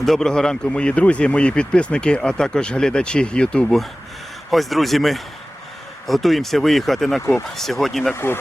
Доброго ранку, мої друзі, мої підписники, а також глядачі Ютубу. Ось, друзі, ми готуємося виїхати на коп. Сьогодні на коп.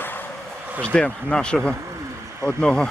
Ждемо нашого одного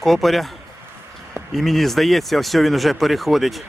копаря. І мені здається, ось він вже переходить.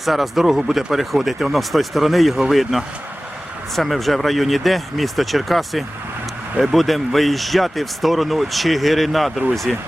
Зараз дорогу буде переходити, воно з тої сторони його видно. Це ми вже в районі Д, місто Черкаси. Е, Будемо виїжджати в сторону Чигирина, друзі.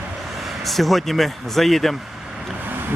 Сьогодні ми заїдемо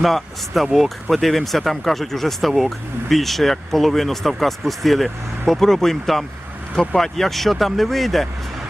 на ставок. Подивимося, там кажуть, уже ставок. Більше як половину ставка спустили. Попробуємо там копати. Якщо там не вийде,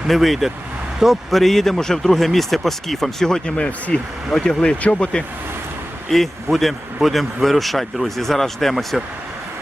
не вийде, то переїдемо вже в друге місце по скіфам. Сьогодні ми всі одягли чоботи і будемо будем вирушати, друзі. Зараз ждемося.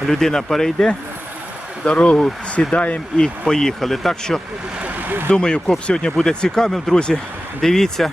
Людина перейде, дорогу сідаємо і поїхали. Так що, думаю, коп сьогодні буде цікавим, друзі. Дивіться.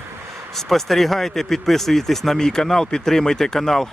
Спостерігайте, підписуйтесь на мій канал, підтримуйте канал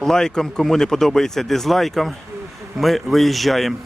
лайком. Кому не подобається дизлайком. Ми виїжджаємо.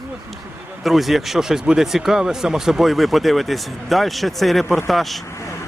Друзі, якщо щось буде цікаве, само собою ви подивитесь далі цей репортаж.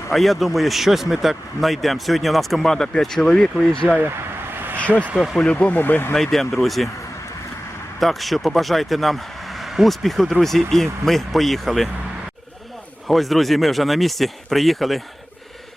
А я думаю, щось ми так знайдемо. Сьогодні у нас команда 5 чоловік виїжджає. Щось то по-любому ми знайдемо, друзі. Так що побажайте нам успіху, друзі, і ми поїхали. Ось, друзі, ми вже на місці. Приїхали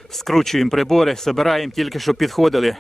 скручуємо прибори, збираємо тільки що підходили,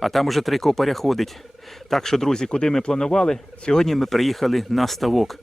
а там уже три копаря ходить. Так що, друзі, куди ми планували? Сьогодні ми приїхали на ставок.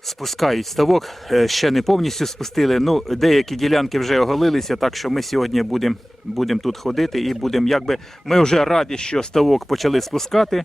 Спускають ставок, е, ще не повністю спустили. Ну, деякі ділянки вже оголилися, так що ми сьогодні будемо будем тут ходити і будемо, якби ми вже раді, що ставок почали спускати.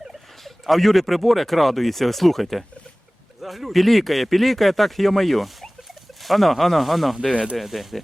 А в Юрі приборик радується, слухайте. Пілікає, пілікає, так йо-моє. Ано, ано, ано, диви, диви, диви,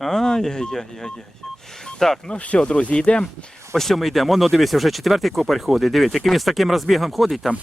Ай-яй-яй-яй-яй. Так, ну все, друзі, йдемо. Ось ми йдемо. Воно дивіться, вже четвертий копер ходить. Дивіться, який він з таким розбігом ходить там.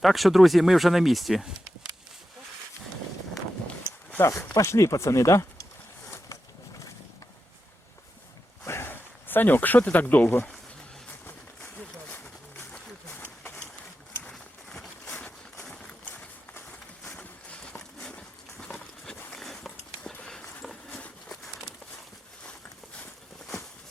Так що, друзі, ми вже на місці. Так, пошли, пацани, да? Саньок, що ти так довго?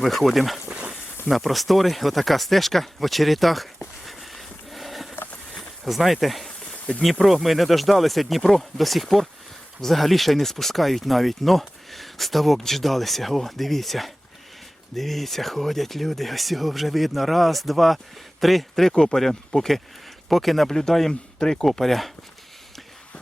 Виходимо на простори. Отака стежка в очеретах. Знаєте, Дніпро ми не дождалися, Дніпро до сих пор взагалі ще й не спускають навіть. Но ставок діждалися. О, дивіться. Дивіться, ходять люди. Ось його вже видно. Раз, два, три, три копаря. Поки, поки наблюдаємо три копаря.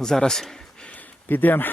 Зараз підемо.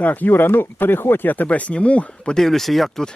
Так, Юра, ну переходь, я тебе сніму, подивлюся, як тут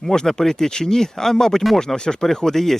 можна перейти чи ні. А мабуть можна, ось ж переходи є.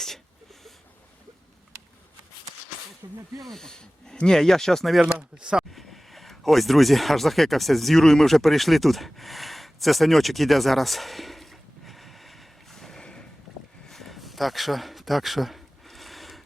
Ні, я зараз, мабуть, сам. Ось, друзі, аж захекався. З Юрою ми вже перейшли тут. Це саньочок йде зараз. Так що, так що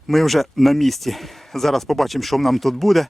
ми вже на місці. Зараз побачимо, що нам тут буде.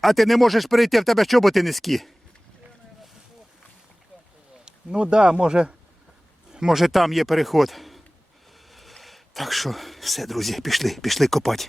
А ти не можеш перейти в тебе чоботи низькі. Ну да, може, може там є переход. Так що все, друзі, пішли, пішли копати.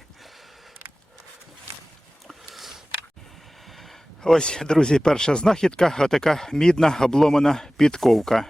Ось, друзі, перша знахідка, отака мідна обломана підковка.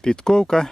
Підковка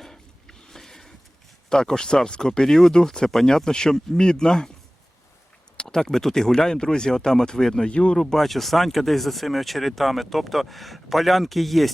також царського періоду. Це понятно, що мідна. Так ми тут і гуляємо, друзі. Отам от видно Юру, бачу, Санька десь за цими очеретами. Тобто полянки є.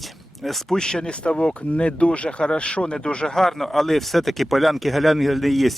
Спущений ставок не дуже хорошо, не дуже гарно, але все-таки полянки галянки є,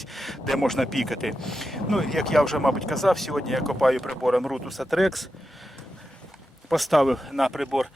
де можна пікати. Ну, як я вже, мабуть, казав, сьогодні я копаю прибором Rutus Atrex. Поставив на прибор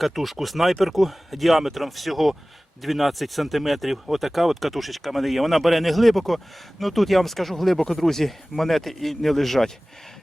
катушку снайперку діаметром всього 12 см. Отака от катушечка в мене є. Вона бере не глибоко. Ну тут я вам скажу глибоко, друзі, монети і не лежать.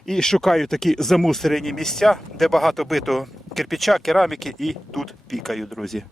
І шукаю такі замусорені місця, де багато битого кирпича, кераміки і тут пікаю, друзі.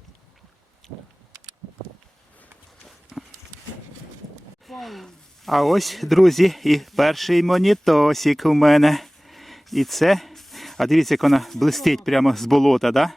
А ось, друзі, і перший монітосик у мене. І це, а дивіться, як вона блистить прямо з болота, да?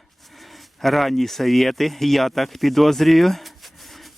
Ранні совєти, я так підозрюю.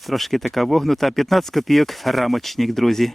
Трошки така вогнута, 15 копійок рамочник, друзі.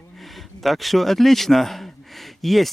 Так що отлично. є.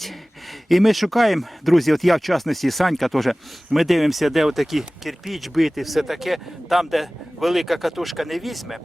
І ми шукаємо, друзі, от я в частності, Санька теж, ми дивимося, де отакі кирпіч бити, все таке, там, де велика катушка не візьме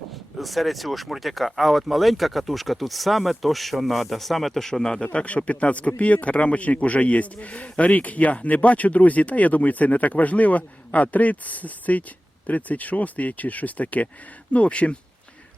серед цього шмуртяка, а от маленька катушка тут саме то, що треба, саме то, що треба. Так що 15 копійок, рамочник вже є. Рік я не бачу, друзі, та я думаю, це не так важливо. А 30, 36 чи щось таке. Ну, в общем,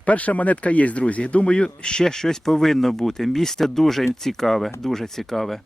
Перша монетка є, друзі. Думаю, ще щось повинно бути. Місце дуже цікаве, дуже цікаве.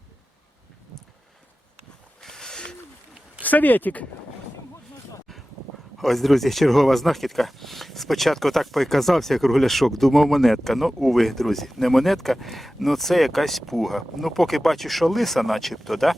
Советик. Ось, друзі, чергова знахідка. Спочатку так показався як кругляшок, думав монетка. Ну, уви, друзі, не монетка, ну це якась пуга. Ну, поки бачу, що лиса начебто, да?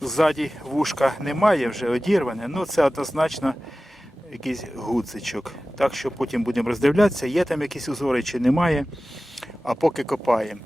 ззаді вушка немає, вже одірване. Ну, це однозначно якийсь гуцичок. Так що потім будемо роздивлятися, є там якісь узори чи немає. А поки копаємо.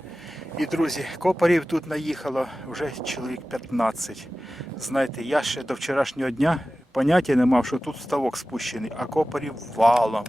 І, друзі, копарів тут наїхало вже чоловік 15. Знаєте, я ще до вчорашнього дня поняття не мав, що тут ставок спущений, а копарів валом.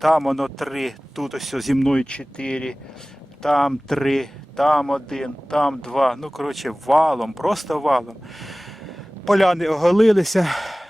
Там воно три, тут ось зі мною чотири, там три, там один, там два. Ну, коротше, валом, просто валом. Поляни оголилися.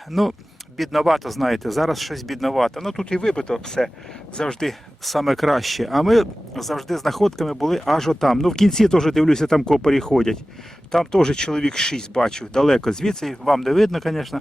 Ну, бідновато, знаєте, зараз щось бідновато. Ну тут і вибито все завжди саме краще. А ми завжди з находками були аж отам. Ну в кінці теж дивлюся, там копарі ходять. Там теж чоловік 6 бачив, далеко звідси, вам не видно, звісно.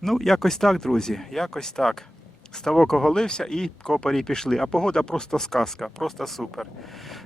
Ну, якось так, друзі, якось так. Ставок оголився і копарі пішли. А погода просто сказка, просто супер.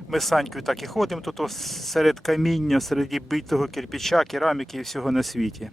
Ми з Санькою так і ходимо тут серед каміння, серед битого кирпича, кераміки і всього на світі.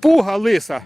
Пуга лиса.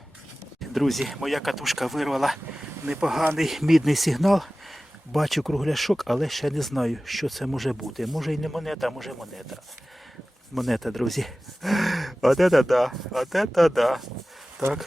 Друзі, моя катушка вирвала непоганий мідний сигнал. Бачу кругляшок, але ще не знаю, що це може бути. Може і не монета, може монета. Монета, друзі. От це да, от це да. Так,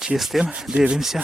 чистим, дивимося.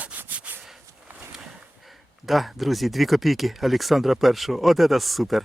Да, друзі, дві копійки Олександра Першого. От це супер.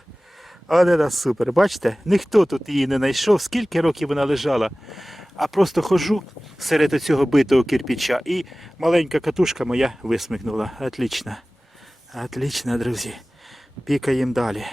От це супер. Бачите, ніхто тут її не знайшов, скільки років вона лежала. А просто хожу серед цього битого кирпича і маленька катушка моя висмикнула. Отлично. Отлично, друзі. Пікаємо далі.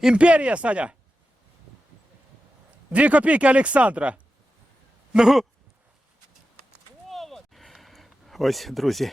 Імперія, Саня! Дві копійки Олександра. Ну. Ось, друзі,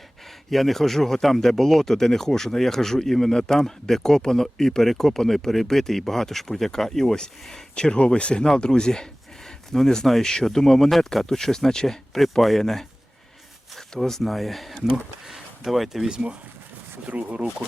я не хожу там, де болото, де не хожу, але я хожу іменно там, де копано і перекопано, і перебите, і багато шпурдяка. І ось черговий сигнал, друзі. Ну не знаю що. Думав монетка, а тут щось наче припаяне. Хто знає. Ну, давайте візьму в другу руку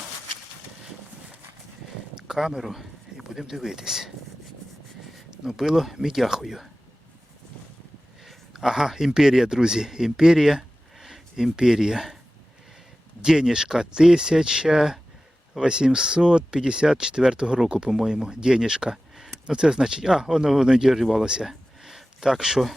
камеру і будемо дивитись. Ну, було мідяхою. Ага, імперія, друзі. Імперія. Імперія. Денежка 1854 року, по-моєму. Денежка. Ну це значить, а, воно воно дірвалося. Так що,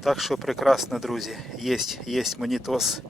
так що прекрасно, друзі. Є є монітос.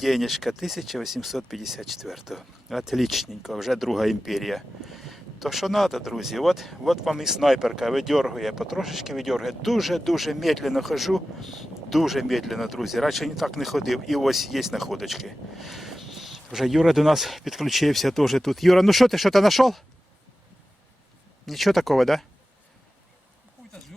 Денежка 1854. Отличненько, вже друга імперія. То що треба, друзі, от, от вам і снайперка видергує, потрошечки видергує. Дуже-дуже медленно хожу. Дуже медленно, друзі. Радше не так не ходив. І ось є находочки. Вже Юра до нас підключився теж тут. Юра, ну що ти, що ти знайшов? Нічого такого, да?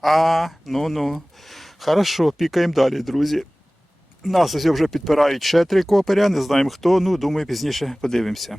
А, ну ну. Хорошо, пікаємо далі, друзі. Нас ось вже підпирають ще три коперя, не знаємо хто, ну думаю, пізніше подивимося.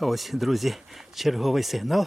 Ось, друзі, черговий сигнал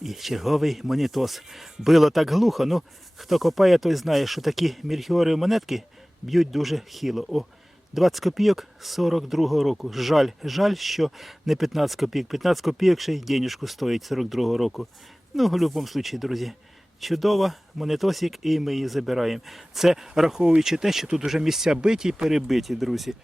і черговий монітос. Було так глухо, ну хто копає, той знає, що такі мільхіори монетки б'ють дуже хило. О, 20 копійок 42-го року. Жаль, жаль, що не 15 копійок. 15 копійок ще й денежку стоїть 42-го року. Ну, в будь-якому випадку, друзі, чудова, монетосик, і ми її забираємо. Це враховуючи те, що тут вже місця биті і перебиті, друзі.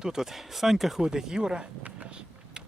Тут от Санька ходить, Юра.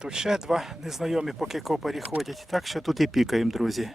Тут ще два незнайомі поки копарі ходять. Так що тут і пікаємо, друзі.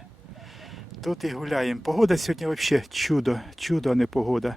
Тут і гуляємо. Погода сьогодні взагалі чудо, чудо, а не погода.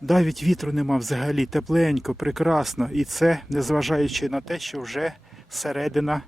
Навіть вітру нема взагалі, тепленько, прекрасно. І це незважаючи на те, що вже середина,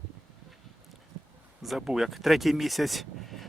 забув як, третій місяць,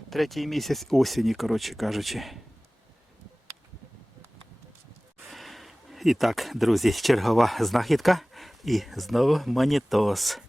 третій місяць осені, коротше кажучи. І так, друзі, чергова знахідка і знову монітос.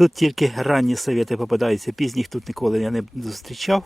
Тут тільки ранні совєти попадаються, пізніх тут ніколи я не зустрічав.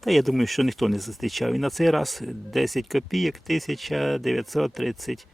Та я думаю, що ніхто не зустрічав. І на цей раз 10 копійок 1930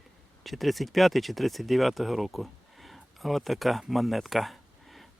чи 35 чи 39 року. Ось така монетка.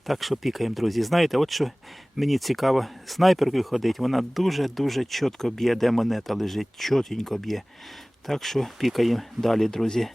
Так що пікаємо, друзі. Знаєте, от що мені цікаво, снайперкою ходить, вона дуже-дуже чітко б'є, де монета лежить, чотенько б'є. Так що пікаємо далі, друзі.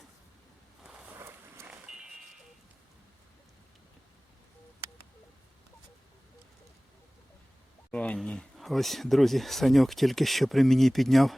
Ранні. Ось, друзі, саньок тільки що при мені підняв.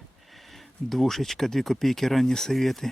Двушечка, дві копійки ранні совєти.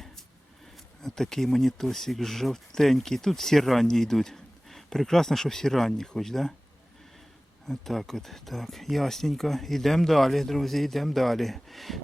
Такий монітосик жовтенький. Тут всі ранні йдуть. Прекрасно, що всі ранні хоч, да? Отак от, так, ясненько. Йдемо далі, друзі, йдемо далі.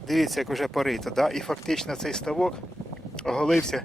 Дивіться, як вже парито, да? І фактично цей ставок оголився,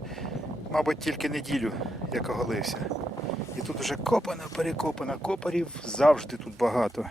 мабуть, тільки неділю, як оголився. І тут вже копано, перекопано, копарів завжди тут багато.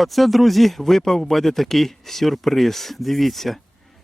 Оце, друзі, випав в мене такий сюрприз. Дивіться.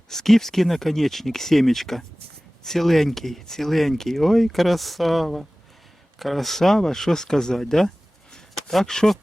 Скіфський наконечник, сімечка. Ціленький, ціленький. Ой, красава. Красава, що сказати, да? Так що,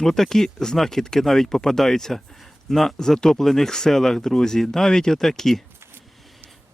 отакі знахідки навіть попадаються на затоплених селах, друзі. Навіть отакі.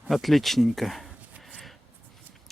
Отличненько.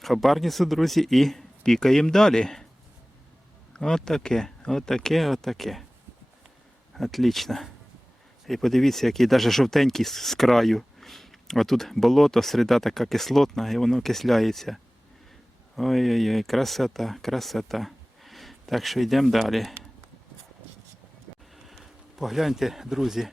Хабарницю, друзі, і пікаємо далі. Отаке, отаке, отаке. Отлично. І подивіться, який навіть жовтенький з- краю. А тут болото, середа така кислотна і воно кисляється. Ой-ой-ой, красота, красота. Так що йдемо далі. Погляньте, друзі,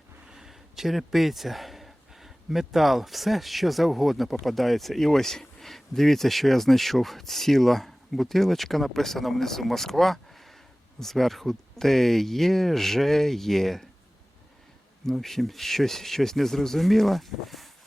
черепиця, метал, все, що завгодно попадається. І ось, дивіться, що я знайшов. Ціла бутилочка, написано внизу Москва. Зверху ТЕЖЕ. Ну, в общем, щось, щось незрозуміло.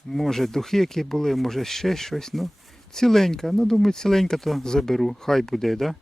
Може духи які були, може ще щось. Ну, ціленька. Ну, думаю, ціленька, то заберу. Хай буде, да?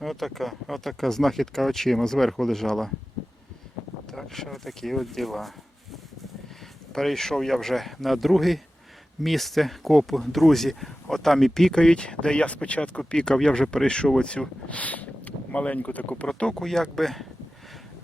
Отака, отака знахідка очима зверху лежала. Так що такі от діла. Перейшов я вже на друге місце копу. Друзі, отам і пікають, де я спочатку пікав, я вже перейшов оцю маленьку таку протоку, якби.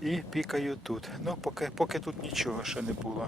І пікаю тут. Ну, поки, поки тут нічого ще не було.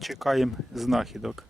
Чекаємо знахідок.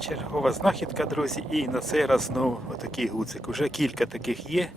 Чергова знахідка, друзі, і на цей раз знову отакий гуцик. Уже кілька таких є.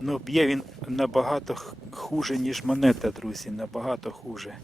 Ну, б'є він набагато хуже, ніж монета, друзі. Набагато хуже.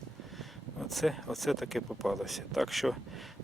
Оце, оце таке попалося. Так що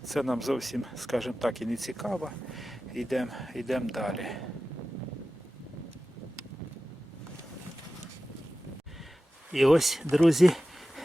це нам зовсім, скажімо так, і не цікаво. Йдемо йдем далі. І ось, друзі,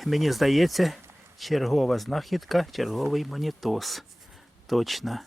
мені здається, чергова знахідка, черговий монітос. Точно.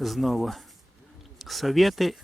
Знову. Совєти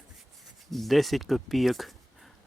10 копійок.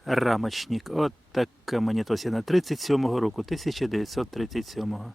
Рамочник. От така монітосина 37-го року, 1937-го.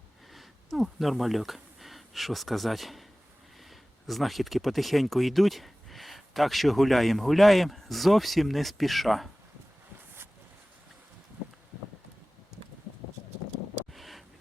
Ну, нормальок. Що сказати. Знахідки потихеньку йдуть. Так що гуляємо, гуляємо, зовсім не спіша.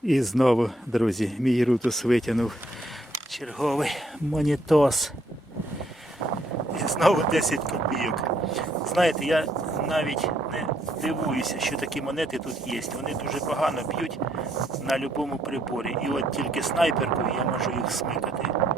І знову, друзі, мій рутус витягнув черговий монітос. І знову 10 копійок. Знаєте, я навіть не дивуюся, що такі монети тут є. Вони дуже погано б'ють на будь-якому приборі. І от тільки снайперкою я можу їх смикати.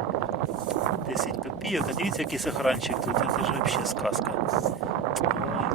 10 копійок. А дивіться, який сохранчик тут. Це ж взагалі сказка. Ой,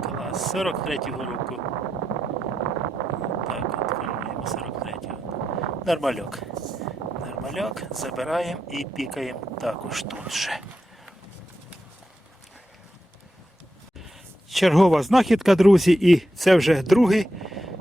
клас. 43-го року. Так, по-моєму, 43-го. Нормальок. Нормальок. Забираємо і пікаємо також тут же. Чергова знахідка, друзі, і це вже другий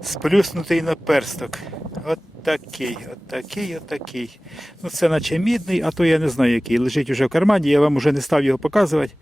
сплюснутий наперсток. От такий, от такий, от такий. Ну це наче мідний, а то я не знаю який. Лежить уже в кармані, я вам уже не став його показувати.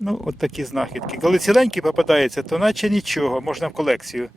Ну, от такі знахідки. Коли ціленький попадається, то наче нічого, можна в колекцію.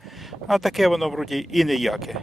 А таке воно вроді і ніяке.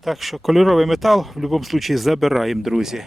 Так що кольоровий метал в будь-якому випадку забираємо, друзі.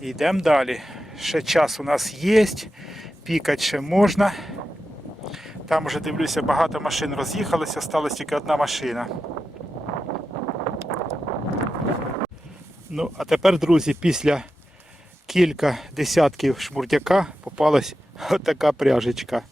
Йдемо далі. Ще час у нас є, пікати ще можна. Там вже дивлюся, багато машин роз'їхалося, сталася тільки одна машина. Ну, а тепер, друзі, після кілька десятків шмурдяка попалась отака пряжечка.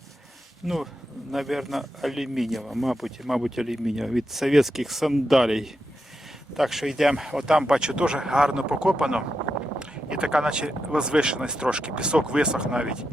Ну, напевно, алюмінієва, мабуть, мабуть, алюмінієва від совєтських сандалій. Так що йдемо, отам бачу теж гарно покопано. І така, наче возвишеність трошки, пісок висох навіть.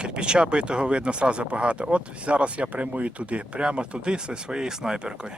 Кирпича битого видно сразу багато. От зараз я прямую туди, прямо туди зі своєю снайперкою.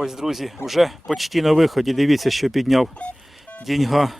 Ось, друзі, вже почти на виході. Дивіться, що підняв діньга.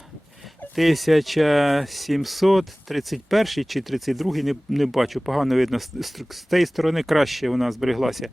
1731 чи 32 не, не бачу, погано видно. З, з- тієї сторони краще вона збереглася.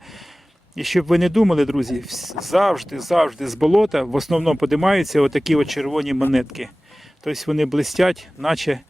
І щоб ви не думали, друзі, завжди, завжди з болота в основному подимаються отакі от червоні монетки. Тобто вони блистять, наче,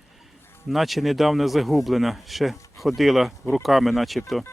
наче недавно загублена. Ще ходила руками, начебто.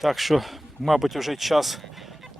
Так що, мабуть, вже час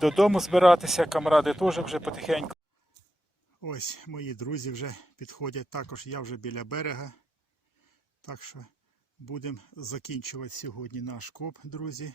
додому збиратися. Камради теж вже потихеньку. Ось мої друзі вже підходять. Також я вже біля берега. Так що будемо закінчувати сьогодні наш коп, друзі.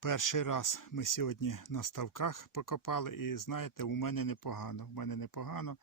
Перший раз ми сьогодні на ставках покопали, і знаєте, у мене непогано. У мене непогано.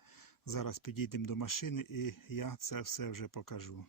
Зараз підійдемо до машини і я це все вже покажу.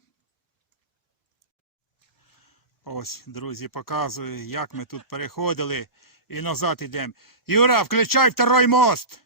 Ось, друзі, показую, як ми тут переходили і назад йдемо. Юра, включай второй мост!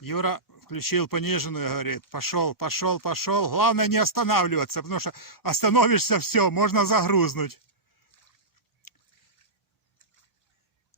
Юра включил пониженную, говорит, пошел, пошел, пошел. Главное не останавливаться, потому что остановишься, все, можно загрузнуть.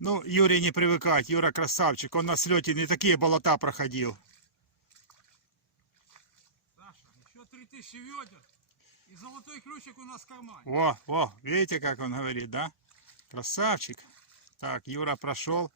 Ну, Юре не привыкать, Юра красавчик, он на слете не такие болота проходил. Саша, еще 3000 ведер. И золотой ключик у нас в кармане. О, о, видите, как он говорит, да? Красавчик. Так, Юра прошел,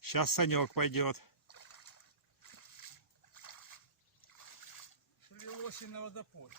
сейчас Санек пойдет. Осень на водопой.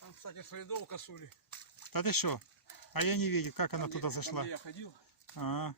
Там, кстати, следовка сули. Да ты что? А я не видел, как она Там, туда где- там, зашла. я ходил. А,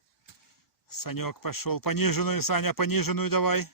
Санек пошел. Пониженную, Саня, пониженную давай.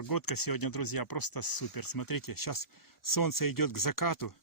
Погодка сегодня, друзья, просто супер. Смотрите, сейчас солнце идет к закату.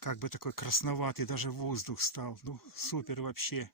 Как бы такой красноватый, даже воздух стал. Ну, супер вообще.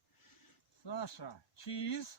Саша, чиз.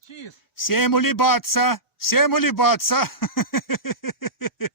Чиз. Всем улыбаться! Всем улыбаться!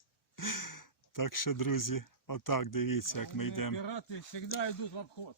Так що, друзі, отак дивіться, як ми йдемо. пираты всегда идут в обход.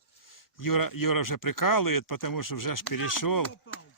Юра, Юра вже прикалує, тому що вже ж перейшов,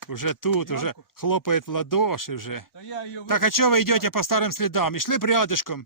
вже тут, вже хлопає в ладоші вже. Да я ее Так, а чого ви йдете по старим слідам? Ішли б рядышком.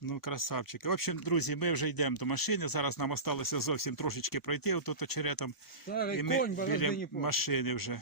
Ну, красавчики. В общем, друзі, ми вже йдемо до машини. Зараз нам осталося зовсім трошечки пройти отут очеретом. Старый І ми конь борозды біля не помнит. машини вже.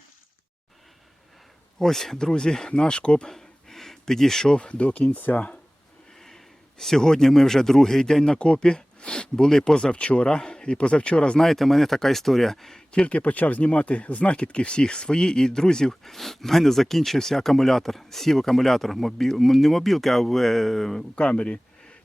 Ось, друзі, наш коп підійшов до кінця. Сьогодні ми вже другий день на копі. Були позавчора. І позавчора, знаєте, в мене така історія. Тільки почав знімати знахідки всіх свої і друзів. в мене закінчився акумулятор. Сів акумулятор, мобіл, не мобілки, а в, е, камері.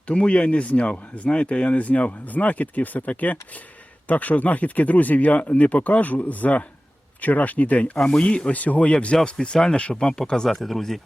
Тому я й не зняв. Знаєте, я не зняв знахідки, все таке. Так що знахідки друзів я не покажу за вчорашній день. А мої ось цього я взяв спеціально, щоб вам показати, друзі.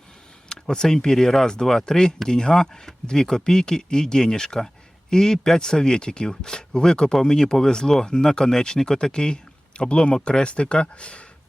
Оце імперія. Раз, два, три, деньга, дві копійки і денежка. І п'ять совєтиків. Викопав, мені повезло наконечник отакий, обломок крестика,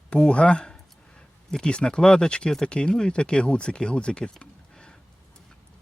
пуга, якісь накладочки, отакі, ну і такі гудзики, гудзики.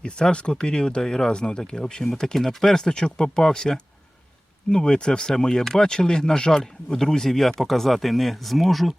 І царського періоду, і разного таке. В общем, отакий наперсточок попався. Ну, ви це все моє бачили. На жаль, друзів я показати не зможу.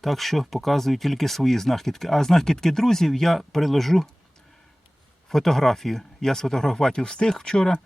Так що показую тільки свої знахідки. А знахідки друзів я приложу фотографію. Я сфотографувати встиг вчора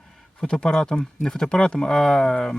фотоапаратом, не фотоапаратом, а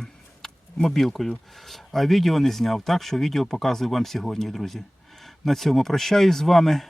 мобілкою. А відео не зняв, так що відео показую вам сьогодні, друзі. На цьому прощаюсь з вами.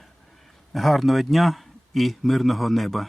Гарного дня і мирного неба.